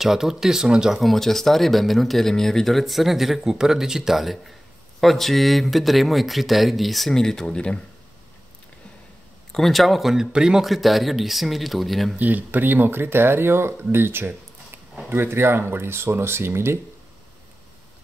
Ciao a tutti, sono Giacomo Cestari e benvenuti alle mie video lezioni di recupero digitale. Oggi vedremo i criteri di similitudine. Cominciamo con il primo criterio di similitudine. Il primo criterio dice due triangoli sono simili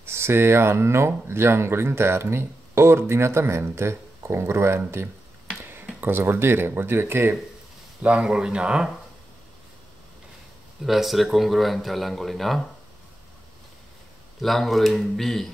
se hanno gli angoli interni ordinatamente congruenti. Cosa vuol dire? Vuol dire che l'angolo in A deve essere congruente all'angolo in A, l'angolo in B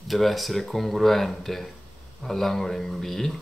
deve essere congruente all'angolo in B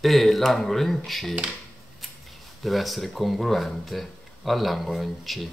e l'angolo in C deve essere congruente all'angolo in C.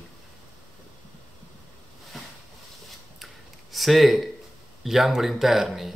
Se gli angoli interni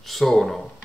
sono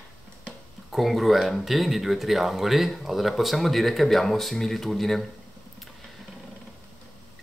congruenti di due triangoli, allora possiamo dire che abbiamo similitudine.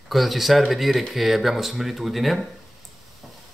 Cosa ci serve dire che abbiamo similitudine?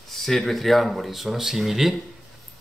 Se due triangoli sono simili,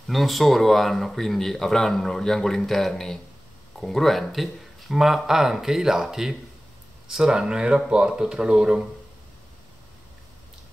non solo hanno, quindi avranno gli angoli interni congruenti, ma anche i lati saranno in rapporto tra loro.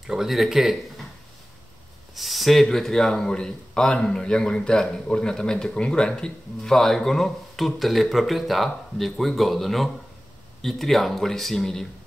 Cioè vuol dire che se due triangoli hanno gli angoli interni ordinatamente congruenti, valgono tutte le proprietà di cui godono i triangoli simili.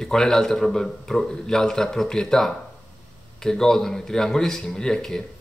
E qual è l'altra, pro, l'altra proprietà che godono i triangoli simili? È che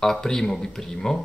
A', B'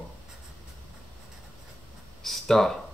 sta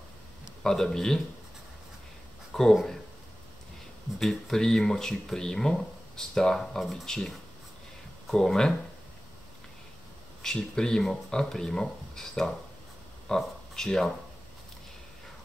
ad AB come B', C' sta a BC come C' A' sta a CA.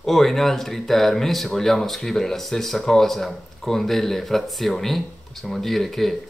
O in altri termini, se vogliamo scrivere la stessa cosa con delle frazioni, possiamo dire che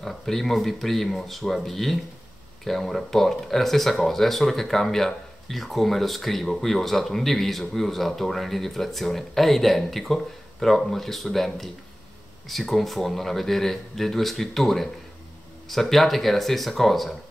A'B' su AB, che è un rapporto, è la stessa cosa, è solo che cambia il come lo scrivo. Qui ho usato un diviso, qui ho usato una linea di frazione. È identico, però molti studenti si confondono a vedere le due scritture. Sappiate che è la stessa cosa.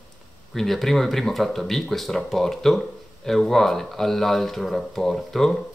Quindi A'B' fratto a questo rapporto, è uguale all'altro rapporto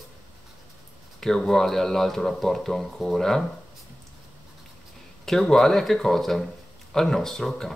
che è uguale all'altro rapporto ancora che è uguale a che cosa? al nostro k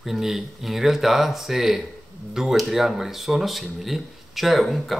quindi in realtà se due triangoli sono simili c'è un k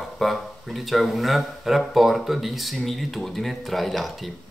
quindi c'è un rapporto di similitudine tra i lati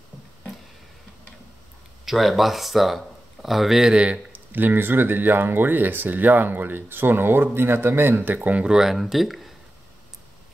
cioè basta avere le misure degli angoli e se gli angoli sono ordinatamente congruenti,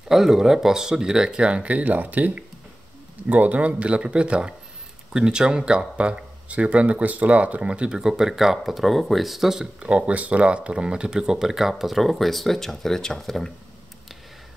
allora posso dire che anche i lati godono della proprietà. Quindi c'è un k, se io prendo questo lato lo moltiplico per k trovo questo, se ho questo lato lo moltiplico per k trovo questo, eccetera, eccetera.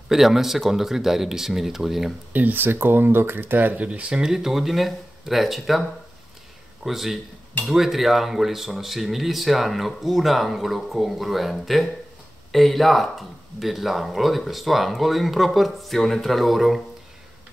Vediamo il secondo criterio di similitudine. Il secondo criterio di similitudine recita così Due triangoli sono simili se hanno un angolo congruente e i lati dell'angolo, di questo angolo, in proporzione tra loro.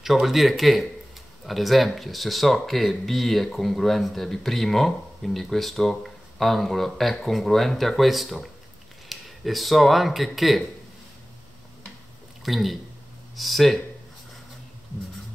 Ciò vuol dire che, ad esempio, se so che B è congruente a B', quindi questo angolo è congruente a questo, e so anche che, quindi se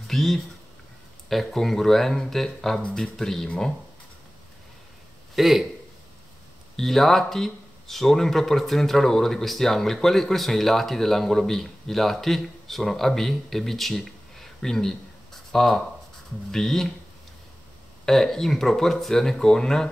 B è congruente a B', e i lati sono in proporzione tra loro di questi angoli. Quali, quali sono i lati dell'angolo B? I lati sono AB e BC. Quindi AB è in proporzione con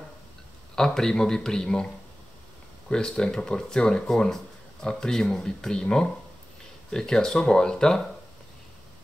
A'B'. Questo è in proporzione con A'B' e che a sua volta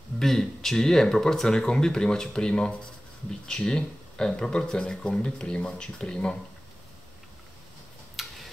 BC è in proporzione con B'C'. BC è in proporzione con B' C'.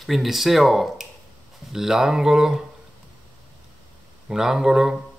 Quindi se ho l'angolo, un angolo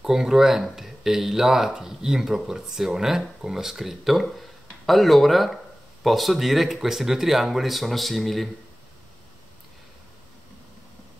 congruente e i lati in proporzione, come ho scritto, allora posso dire che questi due triangoli sono simili.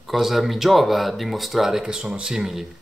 Cosa mi giova dimostrare che sono simili?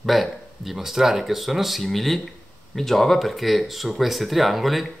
Beh, dimostrare che sono simili mi giova perché su questi triangoli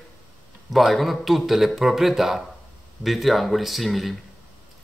valgono tutte le proprietà dei triangoli simili.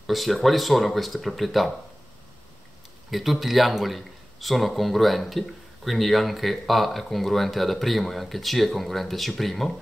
Ossia, quali sono queste proprietà? Che tutti gli angoli sono congruenti, quindi anche A è congruente ad A' e anche C è congruente a C',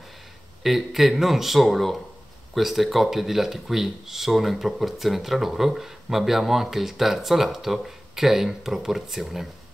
e che non solo queste coppie di lati qui sono in proporzione tra loro, ma abbiamo anche il terzo lato che è in proporzione.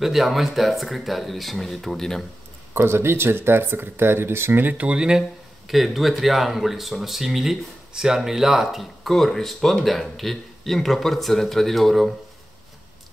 Vediamo il terzo criterio di similitudine. Cosa dice il terzo criterio di similitudine? Che due triangoli sono simili se hanno i lati corrispondenti in proporzione tra di loro.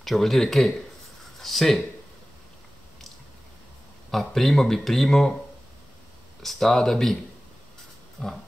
Cioè vuol dire che se a' B' sta ad AB. A'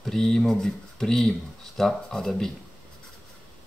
sta ad AB.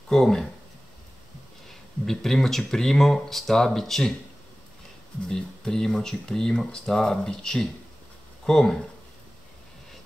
Come? B'C' sta a BC. B'C' sta a BC. Come?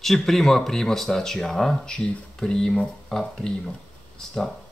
C'A' sta a CA, C'A' sta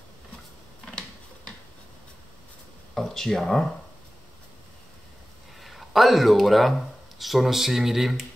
a CA. Allora, sono simili.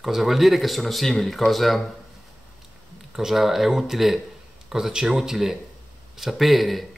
Cosa vuol dire che sono simili? Cosa, cosa è utile, cosa ci è utile sapere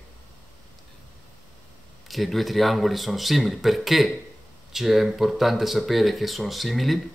che due triangoli sono simili? Perché ci è importante sapere che sono simili?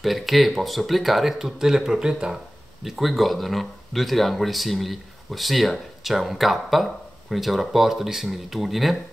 Perché posso applicare tutte le proprietà di cui godono due triangoli simili ossia c'è un K, quindi c'è un rapporto di similitudine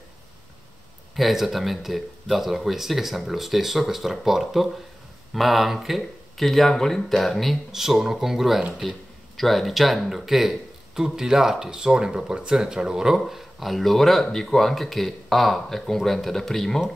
che è esattamente dato da questi, che è sempre lo stesso questo rapporto, ma anche che gli angoli interni sono congruenti, cioè dicendo che tutti i lati sono in proporzione tra loro, allora dico anche che A è congruente ad A',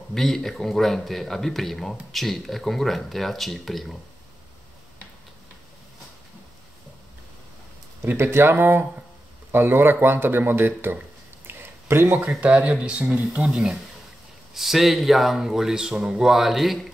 B è congruente a B', C è congruente a C'. Ripetiamo allora quanto abbiamo detto? Primo criterio di similitudine. Se gli angoli sono uguali,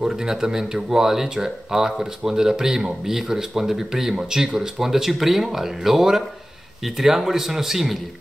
ordinatamente uguali, cioè A corrisponde a primo, B corrisponde a B', C corrisponde a C', allora i triangoli sono simili.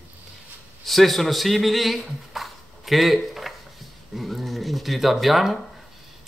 Se sono simili, che mm, utilità abbiamo?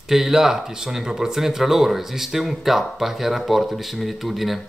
Che i lati sono in proporzione tra loro, esiste un K che è il rapporto di similitudine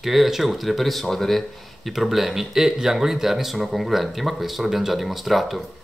che ci è utile per risolvere i problemi e gli angoli interni sono congruenti, ma questo l'abbiamo già dimostrato.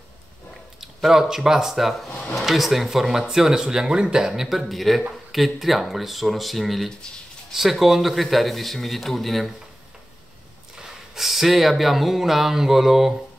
Però ci basta questa informazione sugli angoli interni per dire che i triangoli sono simili. Secondo criterio di similitudine. Se abbiamo un angolo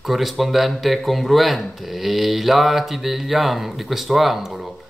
corrispondente congruente e i lati di questo angolo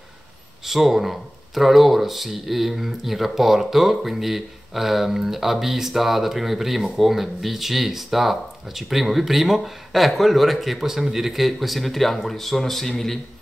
sono tra loro si, in, in rapporto, quindi ehm, AB sta da primo di primo come BC sta a C' B', ecco allora che possiamo dire che questi due triangoli sono simili.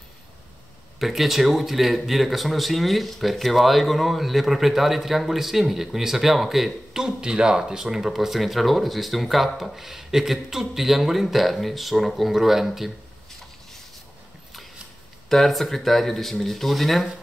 Perché ci è utile dire che sono simili? Perché valgono le proprietà dei triangoli simili, quindi sappiamo che tutti i lati sono in proporzione tra loro, esiste un K, e che tutti gli angoli interni sono congruenti. Terzo criterio di similitudine,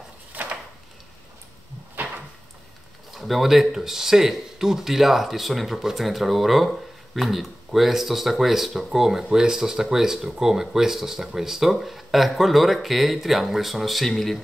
abbiamo detto se tutti i lati sono in proporzione tra loro, quindi questo sta questo, come questo sta questo, come questo sta questo, ecco allora che i triangoli sono simili.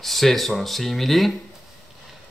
Se sono simili,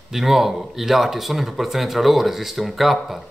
di nuovo, i lati sono in proporzione tra loro, esiste un k,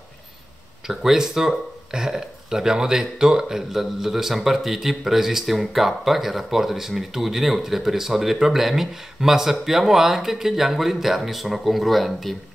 cioè questo è l'abbiamo detto, eh, da, dove siamo partiti, però esiste un K, che è il rapporto di similitudine, utile per risolvere i problemi, ma sappiamo anche che gli angoli interni sono congruenti.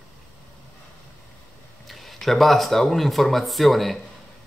Cioè basta un'informazione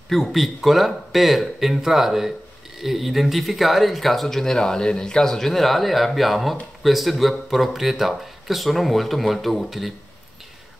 più piccola per entrare e identificare il caso generale. Nel caso generale abbiamo queste due proprietà che sono molto molto utili.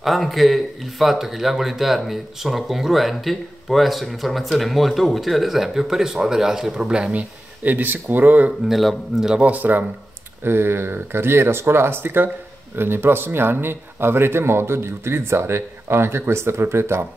Anche il fatto che gli angoli interni sono congruenti può essere un'informazione molto utile, ad esempio, per risolvere altri problemi e di sicuro nella, nella vostra eh, carriera scolastica nei prossimi anni avrete modo di utilizzare anche questa proprietà.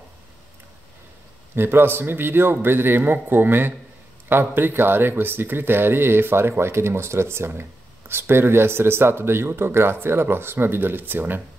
Nei prossimi video vedremo come applicare questi criteri e fare qualche dimostrazione. Spero di essere stato d'aiuto, grazie alla prossima video lezione.